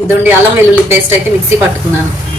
ఇదండి అల్లం వెల్లుల్లి పేస్ట్ అయితే మిక్సీ పట్టుకున్నాను.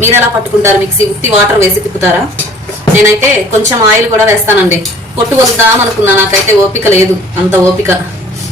మీరు ఎలా పట్టుకుంటారు మిక్సీ? ఉత్తి వాటర్ వేసి తిప్పుతారా? నేనైతే కొంచెం ఆయిల్ కూడా వేస్తానండి. పొట్టు వద్దాం అనుకున్నా నాకైతే ఓపిక లేదు అంత ఓపిక.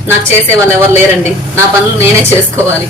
నాకు చేసే వాళ్ళు ఎవరు లేరండి. నా పనులు నేనే చేసుకోవాలి.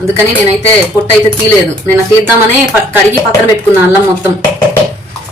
అందుకని నేనైతే పొట్టు అయితే తీయలేదు. నేను తీద్దామనే ప- కడిగి పక్కన పెట్టుకున్నాను అల్లం మొత్తం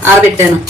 ఆరబెట్టాను.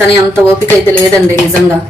కానీ అంత ఓపిక అయితే లేదండి నిజంగా.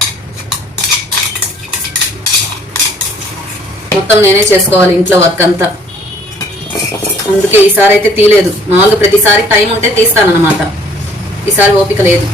మొత్తం నేనే చేసుకోవాలి ఇంట్లో వర్క్ అంతా. అందుకే ఈసారి అయితే తీయలేదు మామూలుగా ప్రతిసారి టైం ఉంటే తీస్తానన్నమాట. ఈసారి ఓపిక లేదు.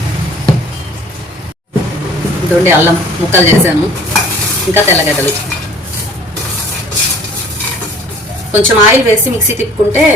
దొండి అల్లం ముక్కలు చేశాను. ఇంకా తెల్లగడ్డలు. కొంచెం ఆయిల్ వేసి మిక్సీ తిప్పుకుంటే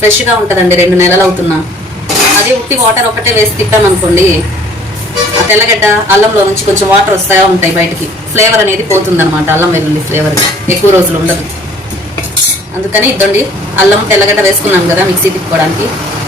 ఫ్రెష్గా ఉంటుందండి. రెండు నెలలు అవుతున్నా. అదే ఉట్టి వాటర్ ఒకటే వేసి తిప్పామనుకోండి తెల్లగడ్డ అల్లంలో నుంచి కొంచెం వాటర్ వస్తూ ఉంటాయి బయటికి. ఫ్లేవర్ అనేది పోతుంది అనమాట అల్లం వెల్లుల్లి ఫ్లేవర్ ఎక్కువ రోజులు ఉండదు. అందుకని ఇద్దండి అల్లం తెల్లగడ్డ వేసుకున్నాం కదా మిక్సీ తిప్పుకోవడానికి.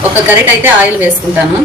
ఒక గరిట అయితే ఆయిల్ వేసుకుంటాను.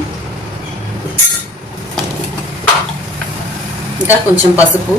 ఇంకా కొంచెం పసుపు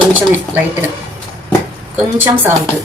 కొంచెమే లైట్గా కొంచెం సాల్ట్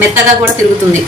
మెత్తగా కూడా తిరుగుతుంది.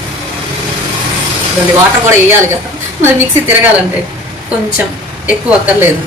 రెండు వాటర్ కూడా వేయాలి కదా. మరి మిక్సీ తిరగాలంటే కొంచెం ఎక్కువ అక్కర్లేదు.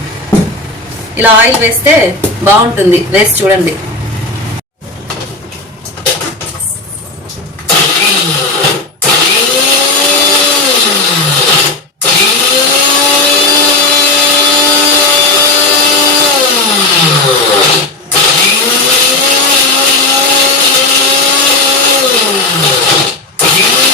ఇలా ఆయిల్ వేస్తే బాగుంటుంది. వేసి చూడండి.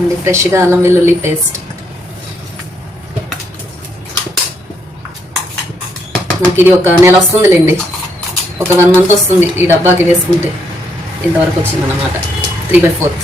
ఉంది ఫ్రెష్గా అల్లం వెల్లుల్లి పేస్ట్. నాకు ఇది ఒక నెల వస్తుందిలేండి. ఒక వన్ మంత్ వస్తుంది ఈ డబ్బాకి వేసుకుంటే. ఇంతవరకు వచ్చిందన్నమాట. త్రీ బై ఫోర్త్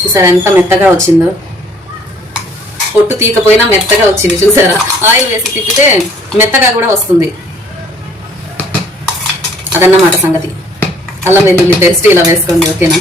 చూసారా ఎంత మెత్తగా వచ్చిందో? పొట్టు తీయకపోయినా మెత్తగా వచ్చింది. చూసారా? ఆయిల్ వేసి తిప్పితే మెత్తగా కూడా వస్తుంది. అదన్నమాట సంగతి. అల్లం వెల్లుల్లి పేస్ట్ ఇలా వేసుకోండి ఓకేనా?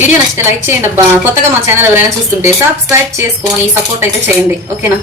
వీడియో నచ్చితే లైక్ చేయండి అబ్బా. కొత్తగా మా ఛానల్ ఎవరైనా చూస్తుంటే సబ్స్క్రైబ్ చేసుకొని సపోర్ట్ అయితే చేయండి. ఓకేనా?